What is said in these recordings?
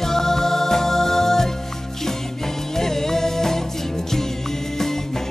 yaşar. Kimi yetim kimi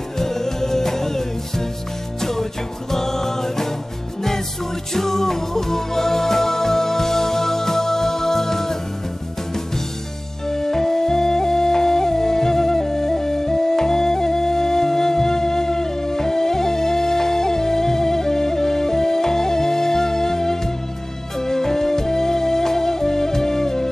öksüz. Çocukların ne suçu var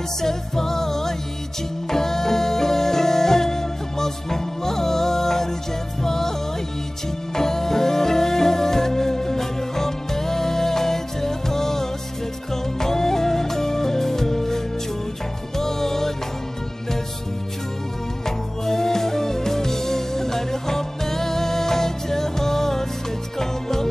Zalimler sefa içinde Mazlumlar cefa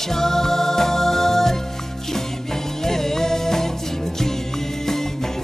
yaşar. Kimi yetim kimi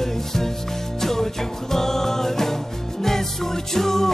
öksüz. Çocukların ne suçu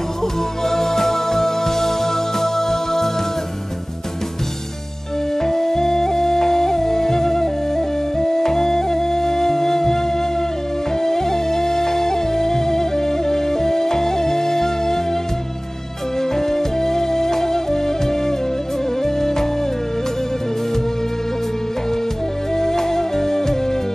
var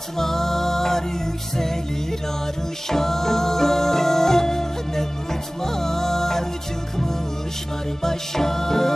Feryatlar yükselir arşa. Nemrutlar çıkmışlar başa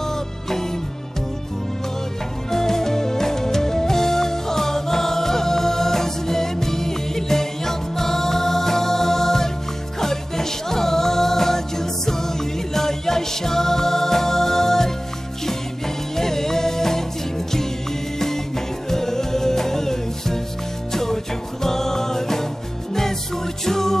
yaşar. Kimi yetim kimi öksüz. Çocukların ne suçu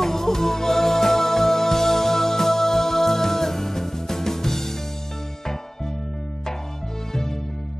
var?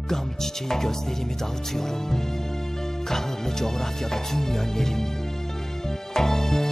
Gam çiçeği gözlerimi dağıtıyorum. Kahırlı coğrafyada tüm yönlerim.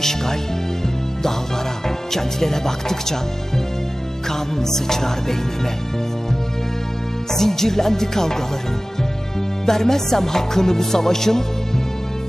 İşgal dağlara, kentlere baktıkça Kan sıçrar beynime. Zincirlendi kavgalarım. Vermezsem hakkını bu savaşın.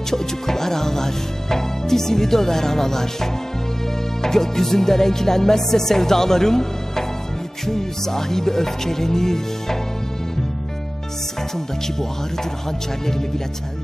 Çocuklar ağlar Dizimi döver analar. Gökyüzünde renklenmezse sevdalarım Yükün sahibi öfkelenir. Sırtımdaki bu ağrıdır hançerlerimi bileten.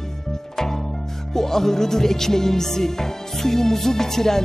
Bu ağrıdır ekmeğimizi, suyumuzu bitiren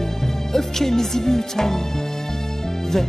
Öfkemizi büyüten. Ve,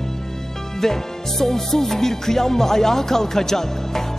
ve sonsuz bir kıyamla ayağa kalkacak.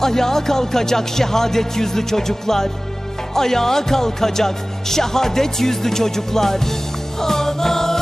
Ayağa kalkacak şehadet yüzlü çocuklar. Ayağa kalkacak şehadet yüzlü çocuklar. Ana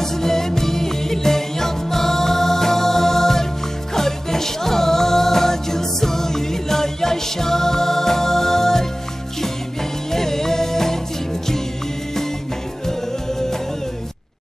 özlemiyle yanar kardeş ana.